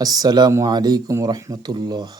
আসসালামু আলাইকুম রহমতুল্লাহ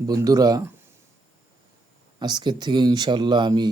বন্ধুরা আজকের থেকে ইনশাল্লাহ আমি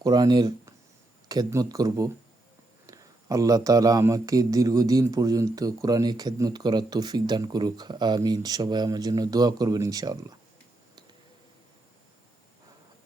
কোরআনের খেদমত করব আল্লাহ তালা আমাকে দীর্ঘদিন পর্যন্ত কোরআনের খেদমত করার তৌফিক দান করুক আমিন সবাই আমার জন্য দোয়া করবেন ইনশাআল্লাহ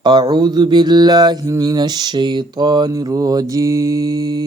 أعوذ بالله من الشيطان الرجيم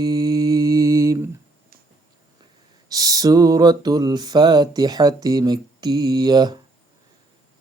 سورة الفاتحة مكية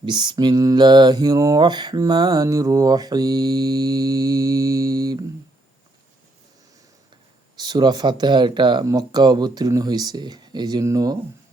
بسم الله الرحمن الرحيم সুরা ফাতেহা এটা মক্কা অবতীর্ণ হয়েছে এই জন্য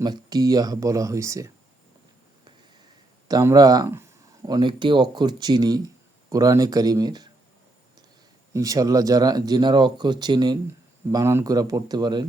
মাক্কিয়াহ বলা হয়েছে তা আমরা অনেকে অক্ষর চিনি কোরআনে করিমের ইনশাল্লাহ যারা যেনারা অক্ষর চেনেন বানান করে পড়তে পারেন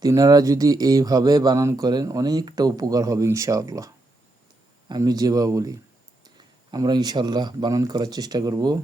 তিনারা যদি এইভাবে বানান করেন, অনেকটা উপকার হবে ইনশাআল্লাহ। আমি যেভাবে বলি, আমরা ইনশাআল্লাহ বানান করার চেষ্টা করব।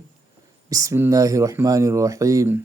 বিসমিল্লাহ রহমান রহিম।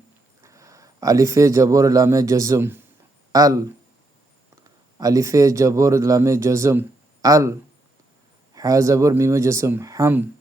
আলিফে জবর, লামে জজম, আল। আলিফে জবর, লামে জজম, আল। হা জবর, মিমে জসম, হাম।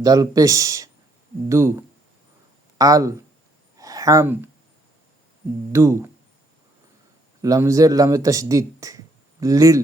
দাল, পেশ, দু। আল, হাম, দু। লামজের লামে তশদিদ, লিল,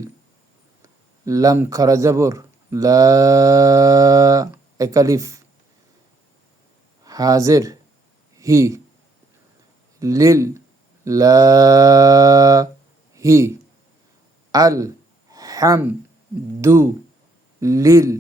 লাম খারা জবর লা একালিফ, হাজের, হি, লিল, লা আল, হাম, দু, লিল,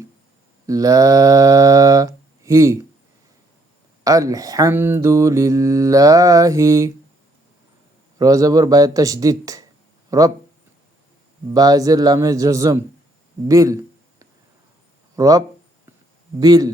লা হি আলহামদুলিল্লাহি রজবর বায় তশদিদ, রব বাজের লামে জজম, বিল, রব বিল,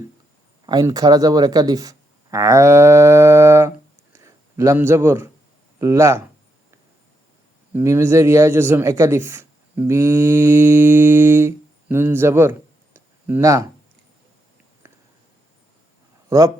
আইন খারা জবর একালিফ, আ, লাম জবর, লা মিমজের ইয়া জজম একালিফ, মি, নুন জবর, না, রব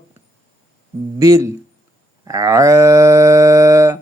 বিল, আ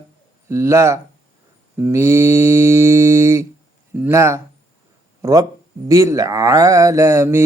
লা মি না রব্বিল আলামিন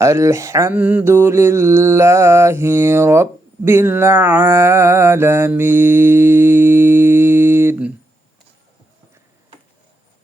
আলহামদুলিল্লাহি রব্বিল আলামিন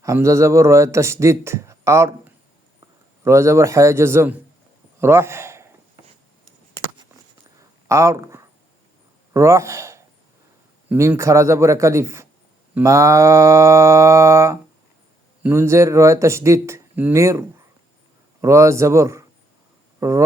হামজা জবর রয় তশদিদ আর রয় জবর হায় জজম রহ আর রহ মিম খারা যাবর একালিফ মা নুনজের রয় তশদিদ নির র জবর র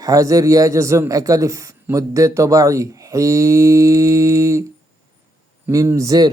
হাজের ইয়া জজম একালিফ মধ্যে তবাই হি মিমজের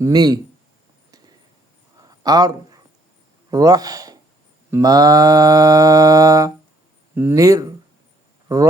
মি আর রহ মা নির র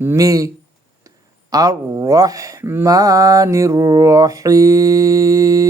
মি আর রহমানির রহিম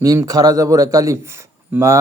মিম খারা যাবর একালিফ মা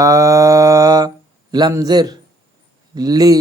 লামজের লি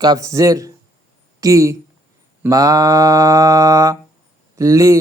কাফজের কি মা লি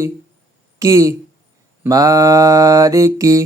কি মালিকি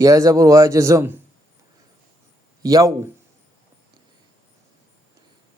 ইয়া যাবর ওয়া জজম ইয়াও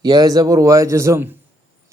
ইয়া যাবর ওয়া জজম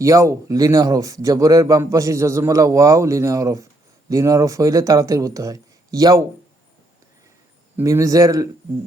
ইয়াও লিনা হরফ জবরের বাম পাশে জজমলা ওয়াও লিনা হরফ লিনা হরফ হইলে তাড়াতাড়ি বলতে হয় ইয়াও মিমজের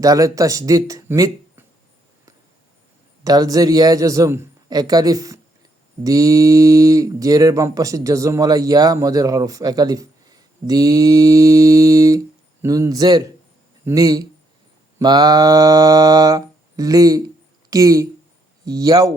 দালের তাসদিদ মিত দালজের ইয়া জজম একালিফ দি জেরের বাম পাশে জজমলা ইয়া মদের হরফ একালিফ দি নুনজের নি মা লি কি ইয়াও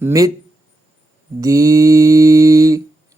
মিত দি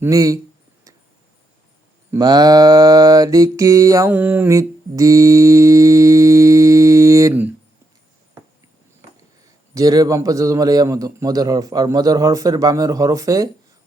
নি মালিকি ইয়াউমিদ্দিন জেরের বাম্পা যজমালে ইয়া মদের হরফ। আর মদর হরফের বামের হরফে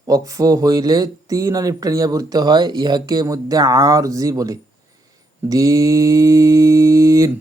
অক্ফ হইলে তিন আলিফ টানিয়া পড়তে হয়, ইহাকে মধ্যে আর জি বলে। দিন।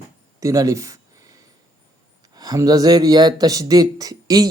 তিন আলিফ। হামজাজের ইয়া তশদিদ, ই,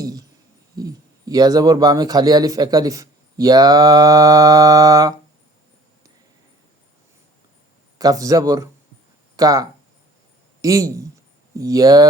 ইয়া জবর বামে খালি আলিফ, এক আলিফ। ইয়া, কাফ জবর, কা, ই, ইয়া,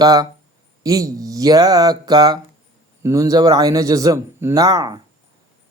কা ইয়া, কা। নুন জবর আইনে জজম, না,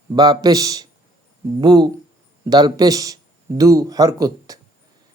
বা পেশ, বু, দাল পেশ, দু, হরকত।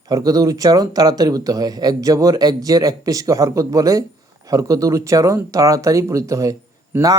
হরকতের উচ্চারণ তাড়াতাড়ি পড়তে হয়। এক জবর, এক জের, এক পেশকে হরকত বলে হরকতের উচ্চারণ তাড়াতাড়ি পড়তে হয়। না,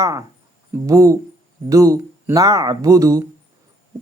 বু, দু, না, বুদু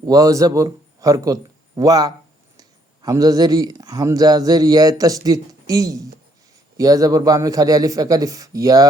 ওয়া জবর, হরকত, ওয়া হামজাজের হামজাজের ইয়া তসদিদ ই, ইয়া, জবর, বামে খালি, আলিফ, এক, আলিফ, ইয়া,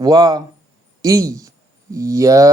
ওয়া, ই, ইয়া,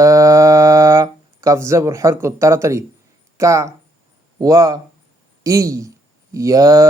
কাফ, জবর, হরকত, তাড়াতাড়ি, কা ওয়া ইয়াকা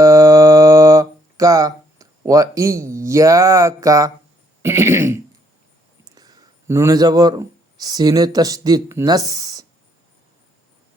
নুনে জবর সিনে তসদিদ নাস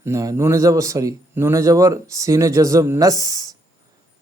না নুনে জবর সরি নুনে জবর সিনে জজম নাস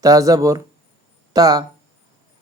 তা জবর তা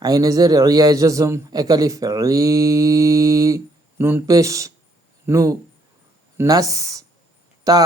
আইনে জের ইয়ায় জজম একালিফ ই নুন পেশ নু নাস তা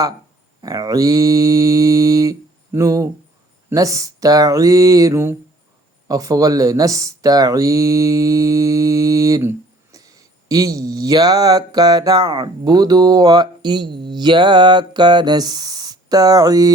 ই নু নাস্তাঈনু অক্ফ করলে নাস্তাঈন إياك نعبد وإياك نستعين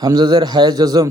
হামজাদের হায় জজম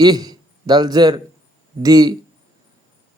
ইহ দালজের দি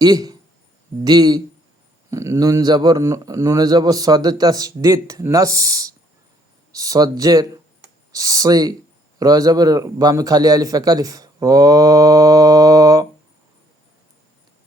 ইহ দি নুন জবর নুনে জবর সদে তাসদিদ, নাস সজ্জের সি, র বামে খালি আলিফ এক আলিফ, র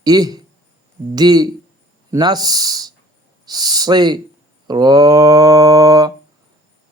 ইহ দি, নাস, সি, র,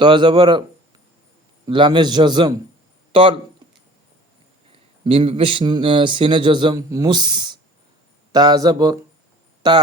ত লামে জজম তল পেশ সিনে জজম মুস, তা জবর তা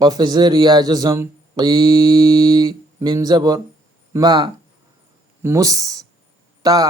কফেজের ইয়া জজম কি মিম জবর মা মুস তা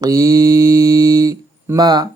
কি মা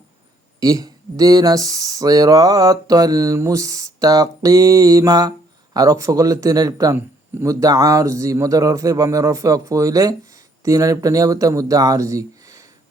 ইহদিনা সিরাতাল মুস্তাকিমা আর অক্ফ করলে তিন আলিফ টান। মুদ্দা আরজি। মদের হরফে, বামের হরফে অক্ফ হইলে তিন আলিফ টান ইয়াবে তা মুদ্দা আরজি।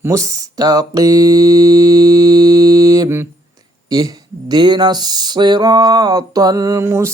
মুস্তাকিম। اهدنا الصراط المستقيم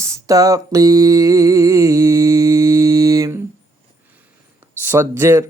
সজ্জের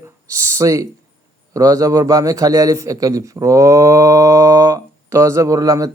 সি র জবর বামে খালি আলিফ এক আলিফ র ত জবর লামে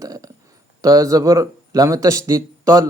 ত জবর লামে তশদিদ তল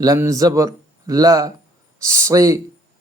লাম জবর লা সি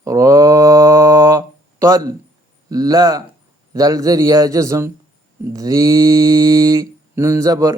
র তল লা দাল জের ইয়া জজম ذي নুন জবর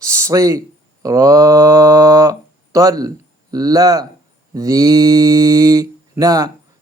صراط الذين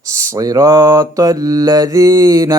صراط الذين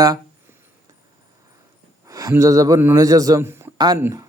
حمزة زبر نون جزم أن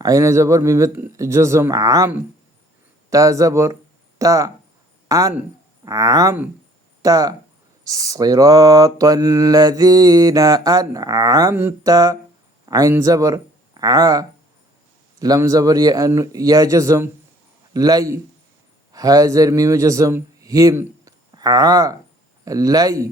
عين زبر ميمت جزم عم تا زبر تا أن عم تا. صراط الذين أنعمت عين زبر ع لم زبر يا جزم لي هازر ميم جزم هم ع لي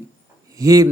هم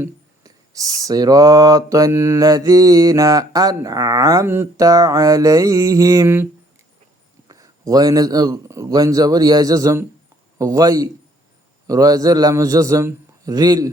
صراط الذين أنعمت عليهم. غين زبر يا جزم غي. رازر لم جزم ريل.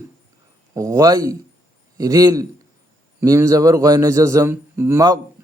غي ريل. ميم زبر غين جزم مغ.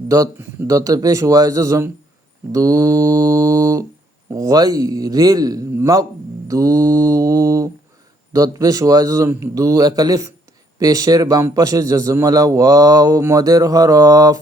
দত দত পেশ ওয়াই জজম। দু গাইরিল মক, দু, দত পেশ দু একালিফ পেশের বাম পাশে জজমালা ওয়াও মদের হরফ।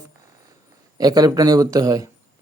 একালিফটা নিয়ে পড়তে হয়।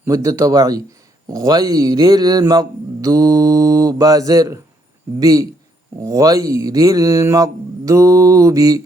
মধ্য তবাই। গাইরিল মক, দু বাজের বি। গাইরিল মক, দু বি।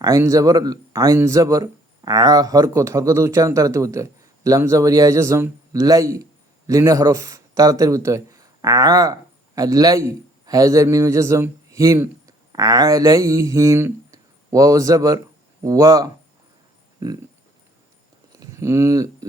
আইন জবর আইন জবর। আ হরকত হরকত উচ্চারণ তাড়াতাড়ি বলতে হয় লাম জবর ইয়া জজম লাই, লিনে হরফ তাড়াতাড়ি বলতে হয় আ, লাই হাজার মিম জজম হিম। আলাইহিম ওয়াও জবর, ওয়া।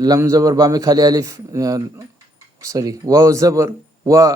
লাম জবর বামে খালি আলিফ, সরি, ওয়াও জবর, ওয়া।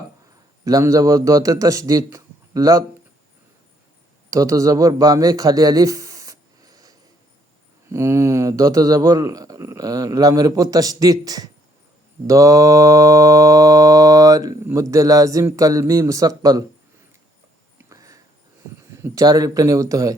লাম জবর দতে তশদিদ, লাত। দত জবর বামে খালি আলিফ দত জবর লামের উপর তশদিদ দল মুদ্দে লাজিম কলমি মুসাক্কল। চার লিপটা নিয়ে বলতে হয়।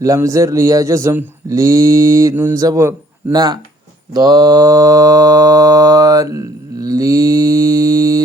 লামজের লিয়া জজম, লি নুন জবর, না। দল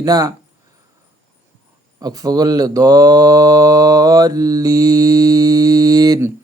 না। অক্ফ করলে দলিন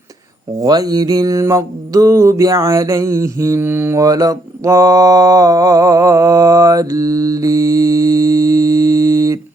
غير المغضوب عليهم ولا الضالين.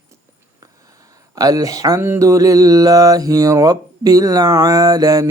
الحمد لله رب العالمين.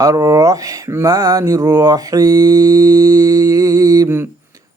الرحمن الرحيم.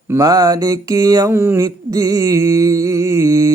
مالك يوم الدين.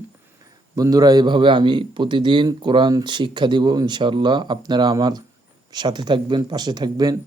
বন্ধুরা, এভাবে আমি প্রতিদিন কোরআন শিক্ষা দিব, ইনশাআল্লাহ। আপনারা আমার সাথে থাকবেন, পাশে থাকবেন।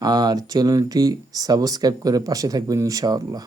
আর চ্যানেলটি সাবস্ক্রাইব করে পাশে থাকবেন, ইনশাআল্লাহ।